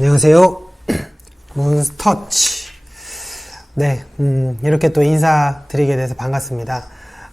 안녕하세요. 몬스터치. 네, 음, 이렇게 또 인사드리게 돼서 반갑습니다.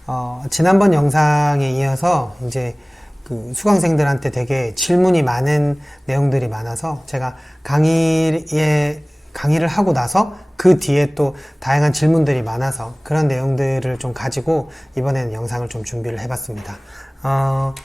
어, 지난번 영상에 이어서 이제 그 수강생들한테 되게 질문이 많은 내용들이 많아서 제가 강의에, 강의를 하고 나서 그 뒤에 또 다양한 질문들이 많아서 그런 내용들을 좀 가지고 이번에는 영상을 좀 준비를 해봤습니다. 어,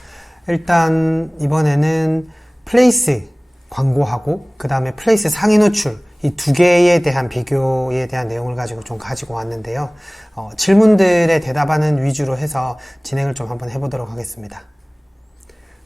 일단 이번에는 플레이스 광고하고 그 다음에 플레이스 상위 노출 이 두 개에 대한 비교에 대한 내용을 가지고 좀 가지고 왔는데요. 어, 질문들에 대답하는 위주로 해서 진행을 좀 한번 해보도록 하겠습니다.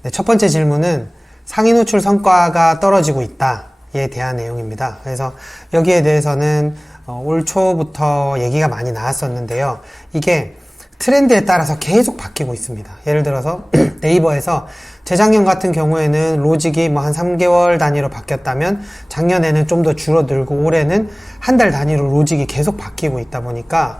네, 첫 번째 질문은 상위 노출 성과가 떨어지고 있다에 대한 내용입니다. 그래서 여기에 대해서는 어, 올 초부터 얘기가 많이 나왔었는데요. 이게 트렌드에 따라서 계속 바뀌고 있습니다. 예를 들어서 네이버에서 재작년 같은 경우에는 로직이 뭐 한 3개월 단위로 바뀌었다면 작년에는 좀 더 줄어들고 올해는 한 달 단위로 로직이 계속 바뀌고 있다 보니까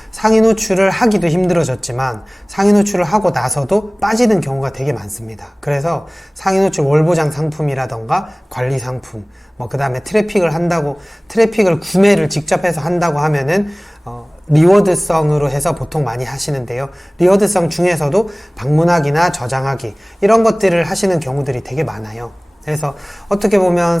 상위 노출을 하기도 힘들어졌지만 상위 노출을 하고 나서도 빠지는 경우가 되게 많습니다. 그래서 상위 노출 월보장 상품이라던가 관리 상품, 뭐 그 다음에 트래픽을 한다고 트래픽을 구매를 직접 해서 한다고 하면은 어, 리워드성으로 해서 보통 많이 하시는데요. 리워드성 중에서도 방문하기나 저장하기 이런 것들을 하시는 경우들이 되게 많아요. 그래서 어떻게 보면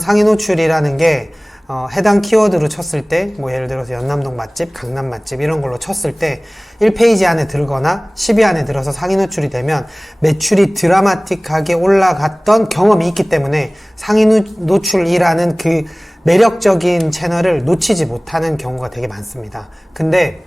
상위 노출이라는 게 어, 해당 키워드로 쳤을 때, 뭐 예를 들어서 연남동 맛집, 강남 맛집 이런 걸로 쳤을 때 1페이지 안에 들거나 10위 안에 들어서 상위 노출이 되면 매출이 드라마틱하게 올라갔던 경험이 있기 때문에 상위 노출이라는 그 매력적인 채널을 놓치지 못하는 경우가 되게 많습니다. 근데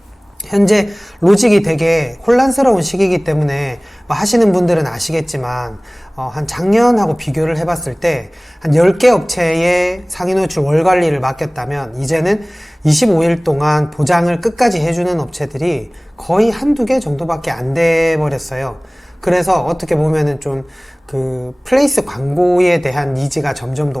현재 로직이 되게 혼란스러운 시기이기 때문에 뭐 하시는 분들은 아시겠지만 어, 한 작년하고 비교를 해봤을 때 한 10개 업체의 상위 노출 월 관리를 맡겼다면 이제는 25일 동안 보장을 끝까지 해주는 업체들이 거의 한두 개 정도밖에 안 돼 버렸어요. 그래서 어떻게 보면은 좀 그 플레이스 광고에 대한 니즈가 점점 더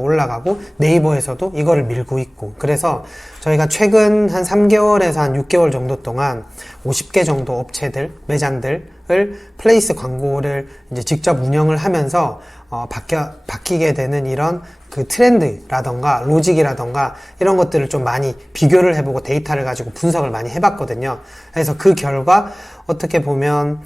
올라가고 네이버에서도 이거를 밀고 있고 그래서 저희가 최근 한 3개월에서 한 6개월 정도 동안 50개 정도 업체들 매장들을 플레이스 광고를 이제 직접 운영을 하면서 어, 바뀌어, 바뀌게 되는 이런 그 트렌드라던가 로직이라던가 이런 것들을 좀 많이 비교를 해보고 데이터를 가지고 분석을 많이 해봤거든요. 그래서 그 결과 어떻게 보면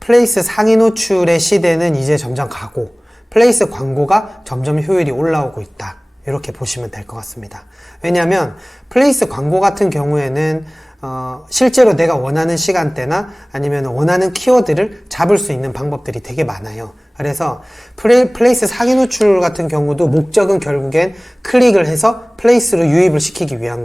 플레이스 상위 노출의 시대는 이제 점점 가고 플레이스 광고가 점점 효율이 올라오고 있다. 이렇게 보시면 될 것 같습니다. 왜냐하면 플레이스 광고 같은 경우에는 어, 실제로 내가 원하는 시간대나 아니면 원하는 키워드를 잡을 수 있는 방법들이 되게 많아요. 그래서 플레이, 플레이스 상위 노출 같은 경우도 목적은 결국엔 클릭을 해서 플레이스로 유입을 시키기 위한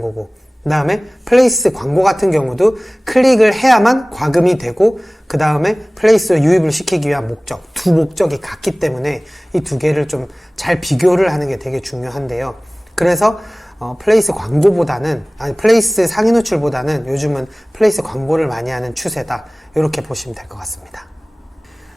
거고 그 다음에 플레이스 광고 같은 경우도 클릭을 해야만 과금이 되고 그 다음에 플레이스로 유입을 시키기 위한 목적 두 목적이 같기 때문에 이 두 개를 좀 잘 비교를 하는 게 되게 중요한데요. 그래서 어, 플레이스 광고보다는 아니 플레이스 상위 노출보다는 요즘은 플레이스 광고를 많이 하는 추세다. 이렇게 보시면 될 것 같습니다.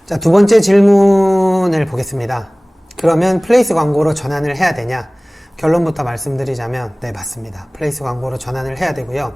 자 두 번째 질문을 보겠습니다. 그러면 플레이스 광고로 전환을 해야 되냐 결론부터 말씀드리자면 네 맞습니다. 플레이스 광고로 전환을 해야 되고요.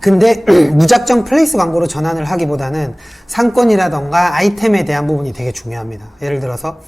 근데 무작정 플레이스 광고로 전환을 하기보다는 상권이라던가 아이템에 대한 부분이 되게 중요합니다. 예를 들어서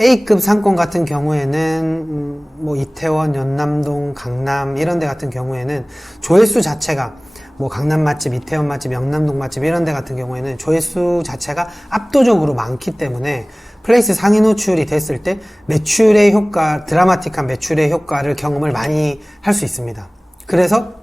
A급 상권 같은 경우에는 음, 뭐 이태원, 연남동, 강남 이런 데 같은 경우에는 조회수 자체가 뭐 강남 맛집, 이태원 맛집, 영남동 맛집 이런 데 같은 경우에는 조회수 자체가 압도적으로 많기 때문에 플레이스 상위 노출이 됐을 때 매출의 효과, 드라마틱한 매출의 효과를 경험을 많이 할 수 있습니다. 그래서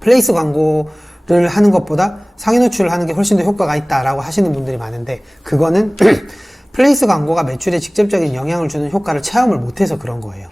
플레이스 광고를 하는 것보다 상위 노출을 하는 게 훨씬 더 효과가 있다라고 하시는 분들이 많은데 그거는 플레이스 광고가 매출에 직접적인 영향을 주는 효과를 체험을 못해서 그런 거예요.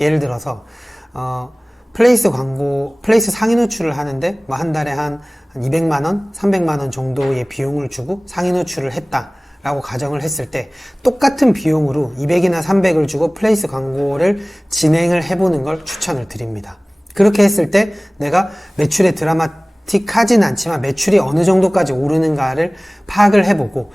예를 들어서 어, 플레이스 광고, 플레이스 상위 노출을 하는데 뭐 한 달에 한, 한 200만 원, 300만 원 정도의 비용을 주고 상위 노출을 했다. 라고 가정을 했을 때 똑같은 비용으로 200이나 300을 주고 플레이스 광고를 진행을 해보는 걸 추천을 드립니다. 그렇게 했을 때 내가 매출의 드라마 틱하진 않지만 매출이 어느 정도까지 오르는가를 파악을 해보고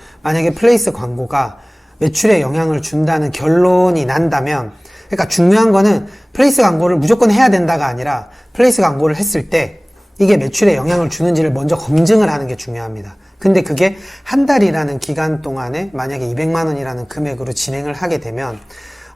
만약에 플레이스 광고가 매출에 영향을 준다는 결론이 난다면 그러니까 중요한 거는 플레이스 광고를 무조건 해야 된다가 아니라 플레이스 광고를 했을 때 이게 매출에 영향을 주는지를 먼저 검증을 하는 게 중요합니다. 근데 그게 한 달이라는 기간 동안에 만약에 200만 원이라는 금액으로 진행을 하게 되면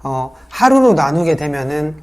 어, 하루로 나누게 되면은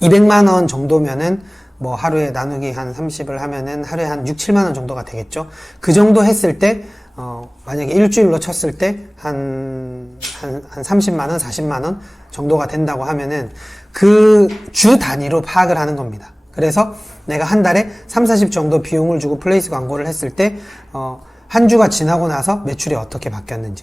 200만 원 정도면은 뭐 하루에 나누기 한 30을 하면은 하루에 한 6, 7만 원 정도가 되겠죠. 그 정도 했을 때 어, 만약에 일주일로 쳤을 때 한, 한, 한 30만 원, 40만 원 정도가 된다고 하면은 그 주 단위로 파악을 하는 겁니다. 그래서 내가 한 달에 3, 40 정도 비용을 주고 플레이스 광고를 했을 때, 어, 한 주가 지나고 나서 매출이 어떻게 바뀌었는지.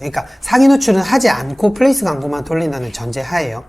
그러니까 상위 노출은 하지 않고 플레이스 광고만 돌린다는 전제 하에요.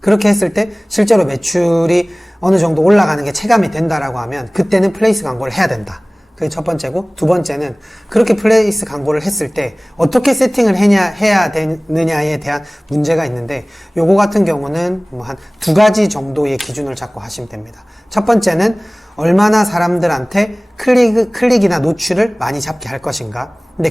그렇게 했을 때 실제로 매출이 어느 정도 올라가는 게 체감이 된다라고 하면 그때는 플레이스 광고를 해야 된다. 그게 첫 번째고 두 번째는 그렇게 플레이스 광고를 했을 때 어떻게 세팅을 해냐, 해야 되느냐에 대한 문제가 있는데 요거 같은 경우는 뭐 한 두 가지 정도의 기준을 잡고 하시면 됩니다. 첫 번째는 얼마나 사람들한테 클릭, 클릭이나 노출을 많이 잡게 할 것인가. 근데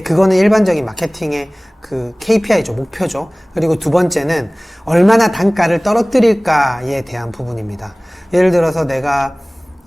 그거는 일반적인 마케팅의 그 KPI죠, 목표죠. 그리고 두 번째는 얼마나 단가를 떨어뜨릴까에 대한 부분입니다. 예를 들어서 내가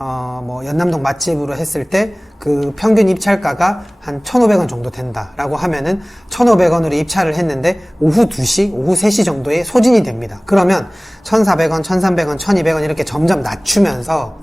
어, 뭐, 연남동 맛집으로 했을 때, 그 평균 입찰가가 한 1,500원 정도 된다라고 하면은 1,500원으로 입찰을 했는데, 오후 2시, 오후 3시 정도에 소진이 됩니다. 그러면 1,400원, 1,300원, 1,200원 이렇게 점점 낮추면서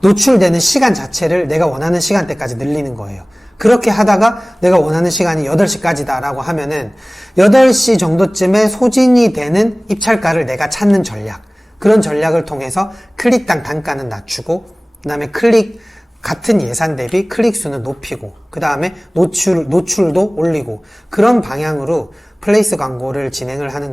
노출되는 시간 자체를 내가 원하는 시간대까지 늘리는 거예요. 그렇게 하다가 내가 원하는 시간이 8시까지다라고 하면은 8시 정도쯤에 소진이 되는 입찰가를 내가 찾는 전략. 그런 전략을 통해서 클릭당 단가는 낮추고 그 다음에 클릭 같은 예산 대비 클릭 수는 높이고 그 다음에 노출 노출도 올리고 그런 방향으로 플레이스 광고를 진행을 하는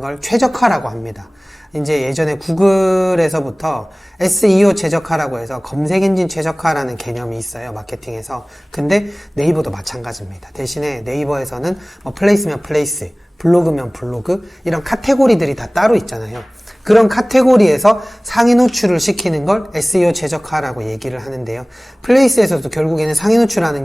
걸 최적화라고 합니다. 이제 예전에 구글에서부터 SEO 최적화라고 해서 검색 엔진 최적화라는 개념이 있어요 마케팅에서. 근데 네이버도 마찬가지입니다. 대신에 네이버에서는 뭐 플레이스면 플레이스 블로그면 블로그 이런 카테고리들이 다 따로 있잖아요 그런 카테고리에서 상위 노출을 시키는 걸 SEO 최적화라고 얘기를 하는데요. 플레이스에서도 결국에는 상위 노출하는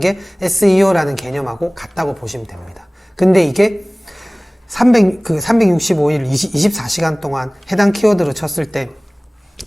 게 SEO라는 개념하고 같다고 보시면 됩니다. 근데 이게 300, 그 365일 20, 24시간 동안 해당 키워드로 쳤을 때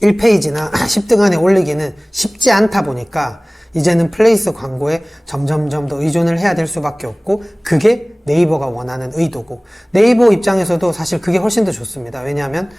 1페이지나 10등 안에 올리기는 쉽지 않다 보니까 이제는 플레이스 광고에 점점점 더 의존을 해야 될 수밖에 없고 그게 네이버가 원하는 의도고 네이버 입장에서도 사실 그게 훨씬 더 좋습니다. 왜냐하면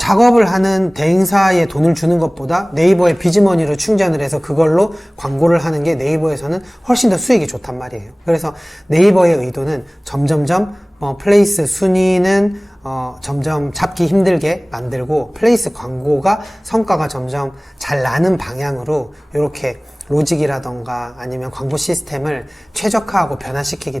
작업을 하는 대행사에 돈을 주는 것보다 네이버에 비즈머니로 충전을 해서 그걸로 광고를 하는 게 네이버에서는 훨씬 더 수익이 좋단 말이에요. 그래서 네이버의 의도는 점점점 어, 플레이스 순위는 어, 점점 잡기 힘들게 만들고 플레이스 광고가 성과가 점점 잘 나는 방향으로 이렇게 로직이라던가 아니면 광고 시스템을 최적화하고 변화시키기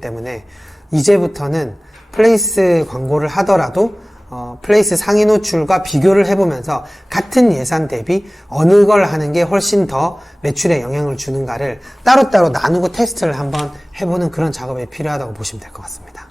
때문에 이제부터는 플레이스 광고를 하더라도 어, 플레이스 상위 노출과 비교를 해보면서 같은 예산 대비 어느 걸 하는 게 훨씬 더 매출에 영향을 주는가를 따로따로 나누고 테스트를 한번 해보는 그런 작업이 필요하다고 보시면 될 것 같습니다.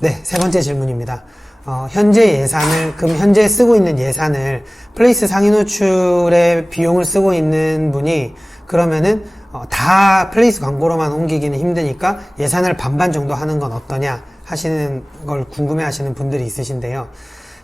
네, 세 번째 질문입니다. 어, 현재 예산을, 그럼 현재 쓰고 있는 예산을 플레이스 상위 노출의 비용을 쓰고 있는 분이 그러면은 어, 다 플레이스 광고로만 옮기기는 힘드니까 예산을 반반 정도 하는 건 어떠냐 하시는 걸 궁금해 하시는 분들이 있으신데요.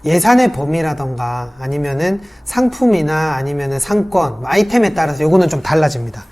예산의 범위라던가 아니면은 상품이나 아니면은 상권, 뭐 아이템에 따라서 요거는 좀 달라집니다.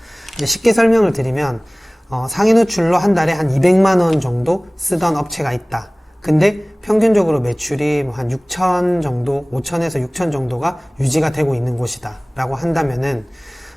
쉽게 설명을 드리면 어, 상위 노출로 한 달에 한 200만 원 정도 쓰던 업체가 있다. 근데 평균적으로 매출이 뭐 한 6천 정도, 5천에서 6천 정도가 유지가 되고 있는 곳이다. 라고 한다면은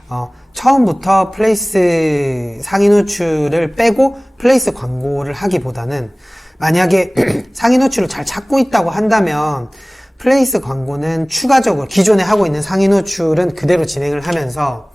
어, 처음부터 플레이스 상위 노출을 빼고 플레이스 광고를 하기보다는 만약에 상위 노출을 잘 찾고 있다고 한다면 플레이스 광고는 추가적으로 기존에 하고 있는 상위 노출은 그대로 진행을 하면서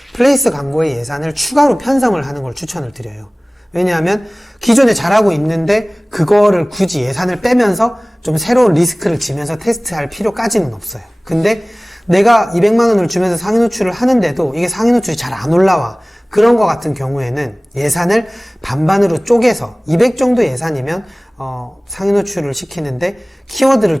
플레이스 광고의 예산을 추가로 편성을 하는 걸 추천을 드려요. 왜냐하면 기존에 잘하고 있는데 그거를 굳이 예산을 빼면서 좀 새로운 리스크를 지면서 테스트할 필요까지는 없어요. 근데 내가 200만 원을 주면서 상위 노출을 하는데도 이게 상위 노출이 잘 안 올라와. 그런 것 같은 경우에는 예산을 반반으로 쪼개서 200 정도 예산이면 어, 상위 노출을 시키는데 키워드를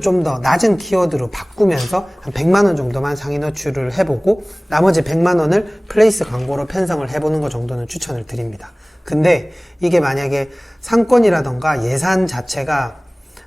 좀 더 낮은 키워드로 바꾸면서 한 100만 원 정도만 상위 노출을 해보고 나머지 100만 원을 플레이스 광고로 편성을 해보는 것 정도는 추천을 드립니다. 근데 이게 만약에 상권이라던가 예산 자체가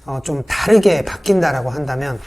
어, 좀 다르게 바뀐다라고 한다면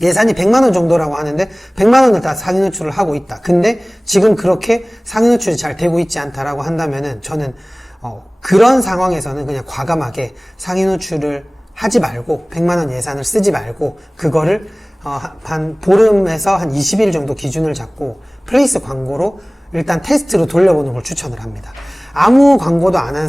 예산이 100만 원 정도라고 하는데 100만 원을 다 상위 노출을 하고 있다. 근데 지금 그렇게 상위 노출이 잘 되고 있지 않다라고 한다면은 저는 어, 그런 상황에서는 그냥 과감하게 상위 노출을 하지 말고 100만 원 예산을 쓰지 말고 그거를 어, 한 보름에서 한 20일 정도 기준을 잡고 플레이스 광고로 일단 테스트로 돌려보는 걸 추천을 합니다. 아무 광고도 안 한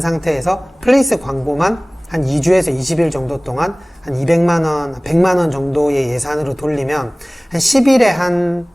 상태에서 플레이스 광고만 한 2주에서 20일 정도 동안 한 200만 원, 100만 원 정도의 예산으로 돌리면 한 10일에 한,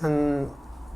한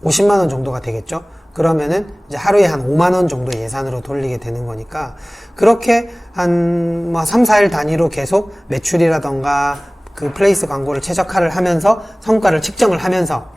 50만 원 정도가 되겠죠? 그러면은 이제 하루에 한 5만 원 정도 예산으로 돌리게 되는 거니까 그렇게 한 뭐 3, 4일 단위로 계속 매출이라던가 그 플레이스 광고를 최적화를 하면서 성과를 측정을 하면서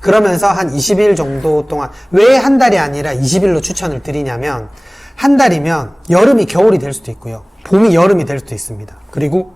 그러면서 한 20일 정도 동안 왜 한 달이 아니라 20일로 추천을 드리냐면 한 달이면 여름이 겨울이 될 수도 있고요. 봄이 여름이 될 수도 있습니다. 그리고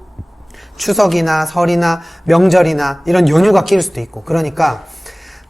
추석이나 설이나 명절이나 이런 연휴가 낄 수도 있고 그러니까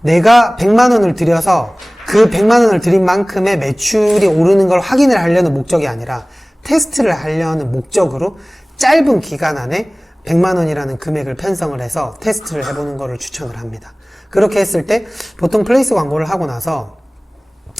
내가 100만 원을 들여서 그 100만 원을 들인 만큼의 매출이 오르는 걸 확인을 하려는 목적이 아니라 테스트를 하려는 목적으로 짧은 기간 안에 100만 원이라는 금액을 편성을 해서 테스트를 해보는 것을 추천을 합니다. 그렇게 했을 때 보통 플레이스 광고를 하고 나서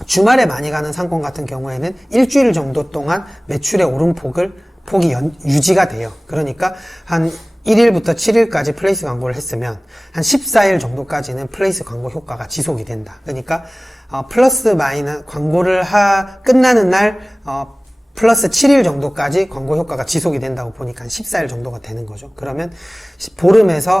주말에 많이 가는 상권 같은 경우에는 일주일 정도 동안 매출의 오름폭을 폭이 연- 유지가 돼요. 그러니까 한 1일부터 7일까지 플레이스 광고를 했으면 한 14일 정도까지는 플레이스 광고 효과가 지속이 된다. 그러니까 어, 플러스 마이너 광고를 하 끝나는 날 어, 플러스 7일 정도까지 광고 효과가 지속이 된다고 보니까 한 14일 정도가 되는 거죠. 그러면 시- 보름에서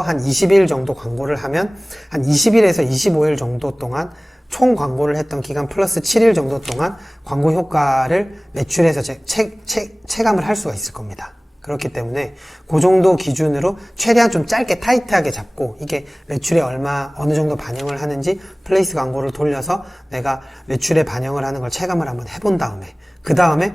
한 20일 정도 광고를 하면 한 20일에서 25일 정도 동안 총 광고를 했던 기간 플러스 7일 정도 동안 광고 효과를 매출에서 체, 체, 체, 체감을 할 수가 있을 겁니다. 그렇기 때문에 그 정도 기준으로 최대한 좀 짧게 타이트하게 잡고 이게 매출에 얼마 어느 정도 반영을 하는지 플레이스 광고를 돌려서 내가 매출에 반영을 하는 걸 체감을 한번 해본 다음에 그 다음에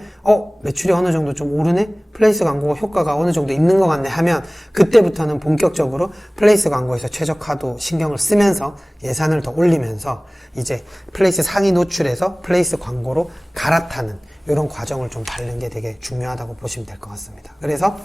어 매출이 어느 정도 좀 오르네 플레이스 광고 효과가 어느 정도 있는 것 같네 하면 그때부터는 본격적으로 플레이스 광고에서 최적화도 신경을 쓰면서 예산을 더 올리면서 이제 플레이스 상위 노출에서 플레이스 광고로 갈아타는 이런 과정을 좀 밟는 게 되게 중요하다고 보시면 될 것 같습니다. 그래서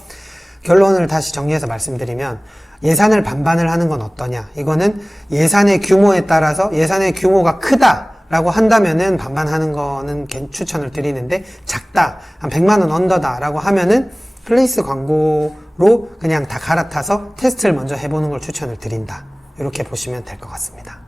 결론을 다시 정리해서 말씀드리면 예산을 반반을 하는 건 어떠냐? 이거는 예산의 규모에 따라서 예산의 규모가 크다 라고 한다면은 반반 하는 거는 괜- 추천을 드리는데 작다, 한 100만 원 언더다 라고 하면은 플레이스 광고로 그냥 다 갈아타서 테스트를 먼저 해보는 걸 추천을 드린다. 이렇게 보시면 될 것 같습니다.